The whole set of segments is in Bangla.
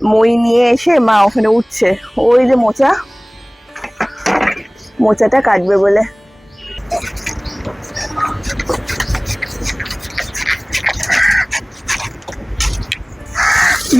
মই নিয়ে এসে মা ওখানে উঠছে। ওই যে মোচা। মোচাটা কাটবে বলে।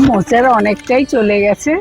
মোচার অনেকটাই চলে গেছে।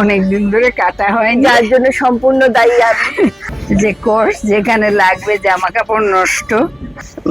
অনেক দিন ধরে কাটা হয়নি। যার জন্য সম্পূর্ণ দায়ী আমি। যে কোর্স যেখানে লাগবে জামা কাপড় নষ্ট।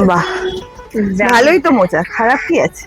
বাহ। ভালোই তো মোচা খারাপ কি আছে?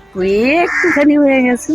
একটুখানি হয়ে গেছে।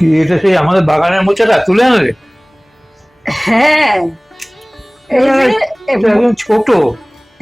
কি এটা সেই আমাদের বাগানের মোচাটা? তুলে আনলে? হ্যাঁ। একদম ছোট।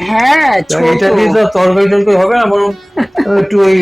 হ্যাঁ এটা দিয়ে তো তরকারি টরকারি হবে না বরং একটু ওই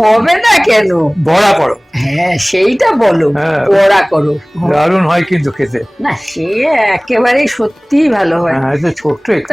হবে না কেন? বড়া করো। হ্যাঁ সেইটা বলো। হ্যাঁ। বড়া করো। দারুণ হয় কিন্তু খেতে। না সে একেবারে সত্যি ভালো হয়। হ্যাঁ ছোট্ট একটু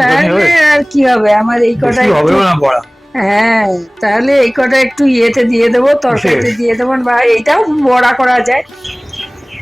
আর কি হবে? আমার এই কটা বেশি হবে না বড়া। হ্যাঁ তাহলে এই কটা একটু ইয়েতে দিয়ে দেবো তরকারিতে দিয়ে দেবো বা এইটাও বড়া করা যায়।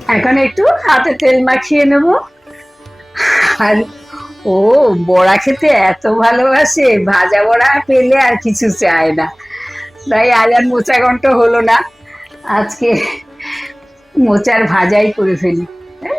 এখন একটু হাতে তেল মাখিয়ে নেব। আর ও বড়া খেতে এত ভালোবাসে ভাজা বড়া পেলে আর কিছু চায় না। তাই আজ আর মোচা ঘন্ট হলো না। আজকে মোচার ভাজাই করে ফেলি।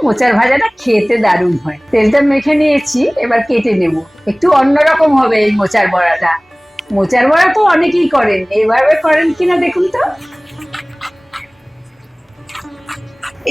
মোচার ভাজাটা খেতে দারুণ হয়। তেলটা মেখে নিয়েছি এবার কেটে নেব। একটু অন্যরকম হবে এই মোচার বড়াটা। মোচার বড়া তো অনেকেই করেন। এইভাবে করেন কিনা দেখুন তো।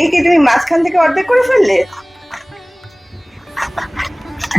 এই কি তুমি মাঝখান থেকে অর্ধেক করে ফেললে?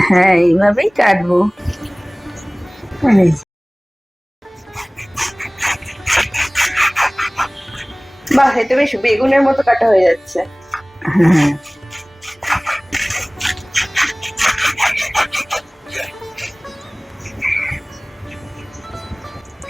হ্যাঁ এইভাবেই কাটবো। বাহ এটা বেশ বেগুনের মতো কাটা হয়ে যাচ্ছে। হ্যাঁ।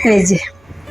এই যে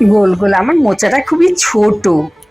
গোল গোল। আমার মোচাটা খুবই ছোট।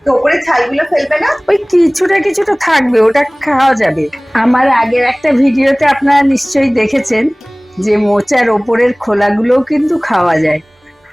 ওপরে ছালগুলো ফেলবে না? ওই কিছুটা কিছুটা থাকবে ওটা খাওয়া যাবে। আমার আগের একটা ভিডিওতে আপনারা নিশ্চয়ই দেখেছেন যে মোচার ওপরের খোলাগুলোও কিন্তু খাওয়া যায়।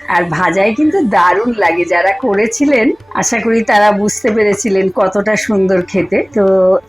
আর ভাজায় কিন্তু দারুণ লাগে। যারা করেছিলেন আশা করি তারা বুঝতে পেরেছিলেন কতটা সুন্দর খেতে। তো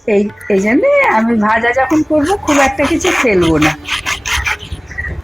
এই এই জন্যে আমি ভাজা যখন করব খুব একটা কিছু ফেলব না।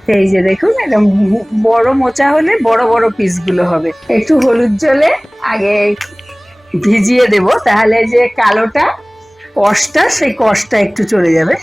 এই যে দেখুন, একদম বড় মোচা হলে বড় বড় পিসগুলো হবে। একটু হলুদ জলে আগে ভিজিয়ে দেব, তাহলে যে কালোটা কষটা, সেই কষটা একটু চলে যাবে।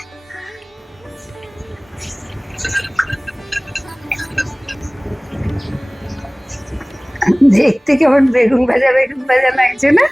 দেখতে কেমন বেগুন ভাজা বেগুন ভাজা লাগছে না?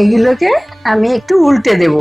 এগুলোকে আমি একটু উল্টে দেব।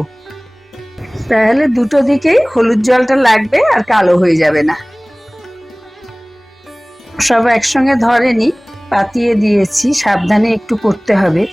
তাহলে দুটো দিকেই হলুদ জলটা লাগবে আর কালো হয়ে যাবে না। সব একসঙ্গে ধরে ধরেনি, পাতিয়ে দিয়েছি, সাবধানে একটু করতে হবে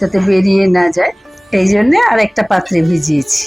যাতে বেরিয়ে না যায়। এই জন্যে আর একটা পাত্রে ভিজিয়েছি।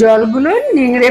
জলগুলো নিংড়ে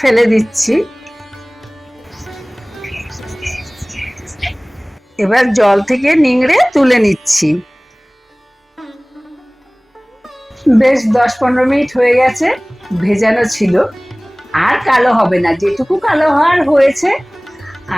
ফেলে দিচ্ছি। এবার জল থেকে নিংড়ে তুলে নিচ্ছি। বেশ দশ পনেরো মিনিট হয়ে গেছে, ভেজানো ছিল। আর কালো হবে না, যেটুকু কালো হওয়ার হয়েছে,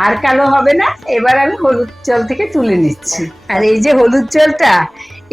আর কালো হবে না, এবার আমি হলুদ জল থেকে তুলে নিচ্ছি। আর এই যে হলুদ জলটা,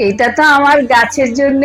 এটা তো আমার গাছের জন্য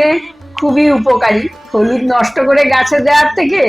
খুবই উপকারী। হলুদ নষ্ট করে গাছে দেওয়ার থেকে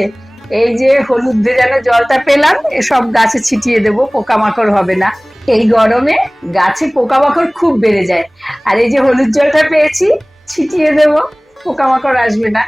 এই যে হলুদ ভেজানো জলটা পেলাম এসব গাছে ছিটিয়ে দেবো, পোকামাকড় হবে না। এই গরমে গাছে পোকামাকড় খুব বেড়ে যায়। আর এই যে হলুদ জলটা পেয়েছি, ছিটিয়ে দেবো। পোকামাকড় আসবে না।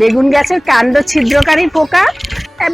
বেগুন গাছের কাণ্ড ছিদ্রকারী পোকা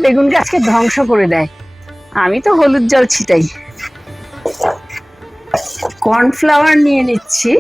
বেগুন গাছকে ধ্বংস করে দেয়। আমি তো হলুদ জল ছিটাই। কর্নফ্লাওয়ার নিয়ে নিচ্ছি।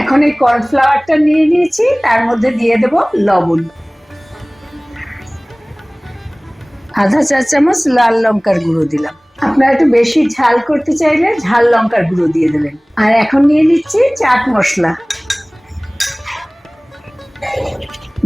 এখন এই কর্নফ্লাওয়ারটা নিয়ে নিয়েছি, তার মধ্যে দিয়ে দেব লবণ। আধা চা চামচ লাল লঙ্কার গুঁড়ো দিলাম। আপনারা একটু বেশি ঝাল করতে চাইলে ঝাল লঙ্কার গুঁড়ো দিয়ে দেবেন। আর এখন নিয়ে নিচ্ছি চাট মশলা।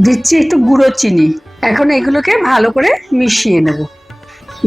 দিচ্ছি একটু গুঁড়ো চিনি। এখন এগুলোকে ভালো করে মিশিয়ে নেব।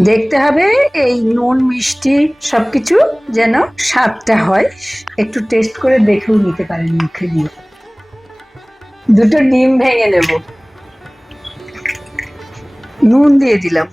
দেখতে হবে এই নুন, মিষ্টি সবকিছু যেন স্বাদটা হয়। একটু টেস্ট করে দেখেও নিতে পারেন মুখে দিয়ে। দুটো ডিম ভেঙে নেব। নুন দিয়ে দিলাম।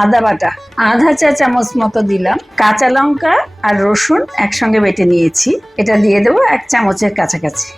আদা বাটা। আধা চা চামচ মতো দিলাম। কাঁচা লঙ্কা আর রসুন একসঙ্গে বেটে নিয়েছি। এটা দিয়ে দেবো এক চামচের কাছাকাছি।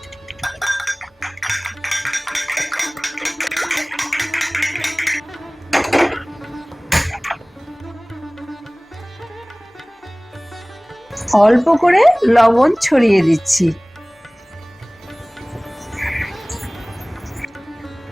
অল্প করে লবণ ছড়িয়ে দিচ্ছি।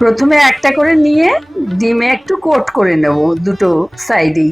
প্রথমে একটা করে নিয়ে ডিমে একটু কোট করে নেব দুটো সাইডেই।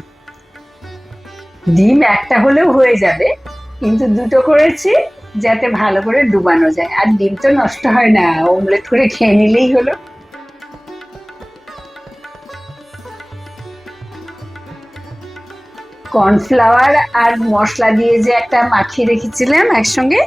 ডিম একটা হলেও হয়ে যাবে, কিন্তু দুটো করেছি যাতে ভালো করে ডুবানো যায়। আর ডিম তো নষ্ট হয় না অমলেট করে খেয়ে নিলেই হলো। কর্নফ্লাওয়ার আর মশলা দিয়ে যে একটা মাখিয়ে রেখেছিলাম একসঙ্গে,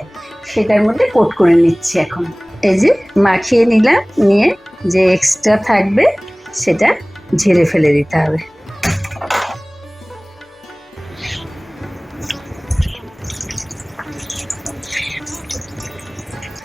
সেটার মধ্যে কোট করে নিচ্ছি এখন। এই যে মাখিয়ে নিলাম, নিয়ে যে এক্সট্রা থাকবে, সেটা ঝেড়ে ফেলে দিতে হবে।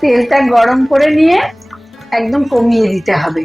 তেলটা গরম করে নিয়ে একদম কমিয়ে দিতে হবে।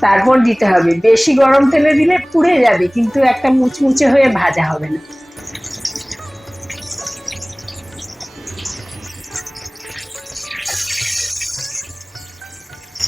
তারপর দিতে হবে। বেশি গরম তেলে দিলে পুড়ে যাবে, কিন্তু একটা মুচমুচে হয়ে ভাজা হবে না।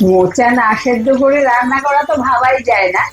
মোচা না সেদ্ধ করে রান্না করা তো ভাবাই যায় না।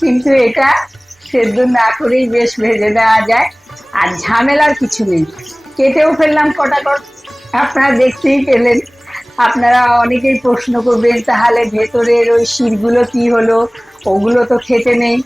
কিন্তু এটা সেদ্ধ না করেই বেশ ভেজে দেওয়া যায়, আর ঝামেলার কিছু নেই। কেটেও ফেললাম কটাকট। আপনারা দেখতেই পেলেন। আপনারা অনেকেই প্রশ্ন করবেন, তাহলে ভেতরের ওই শিরগুলো কি হলো? ওগুলো তো খেতে নেই।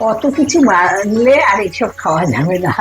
অত কিছু মারলে আর এইসব খাওয়া যাবে না।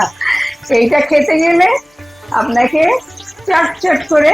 এইটা খেতে গেলে আপনাকে চট চট করে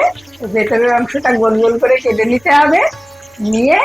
ভেতরের অংশটা গোল গোল করে কেটে নিতে হবে। নিয়ে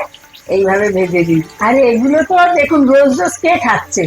এইভাবে ভেজে দিন আর এগুলো তো দেখুন, রোজ রোজ কে খাচ্ছে?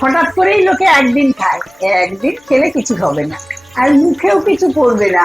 হঠাৎ করেই লোকে একদিন খায়। একদিন খেলে কিছু হবে না। আর মুখেও কিছু পড়বে না।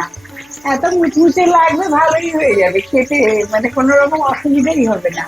এত মুচমুচে লাগবে, ভালোই হয়ে যাবে। খেতে মানে কোনো রকম অসুবিধাই হবে না।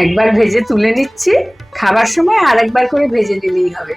একবার ভেজে তুলে নিচ্ছি। খাবার সময় আরেকবার করে ভেজে নিলেই হবে।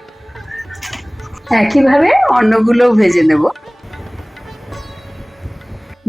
একইভাবে অন্যগুলোও ভেজে নেব।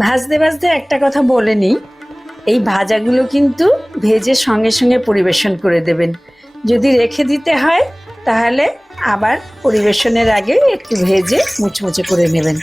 ভাজতে ভাজতে একটা কথা বলে নিই, এই ভাজাগুলো কিন্তু ভেজে সঙ্গে সঙ্গে পরিবেশন করে দেবেন। যদি রেখে দিতে হয়, তাহলে আবার পরিবেশনের আগে একটু ভেজে মুচমুচে করে নেবেন।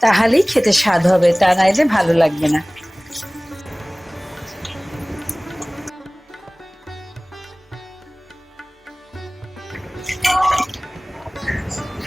তাহলেই খেতে স্বাদ হবে, তা নাইলে ভালো লাগবে না।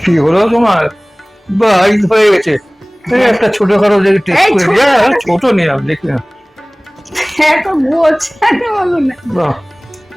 কি হলো তোমার? বাই হয়ে গেছে। একটা ছোটখাটো দেখে টেস্ট করে ছোট- নিলাম দেখি। না এত গোছানো হলো না। বাহ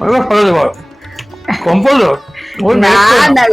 এবার ফলো দেবো। কম্পোজর ওই না না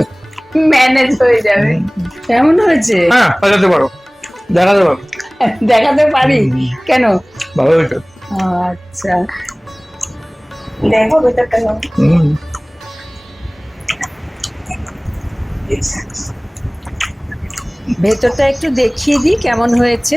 ম্যানেজ হয়ে যাবে। কেমন হয়েছে? হ্যাঁ সাজাতে পারো। দেখাতে পারো। দেখাতে পারি? কেন? ভালো আচ্ছা। দেখো ভেতরটা। হুম। ভেতরটা একটু দেখিয়ে দিই কেমন হয়েছে।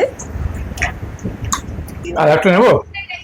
আর একটা নেব?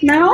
নাও।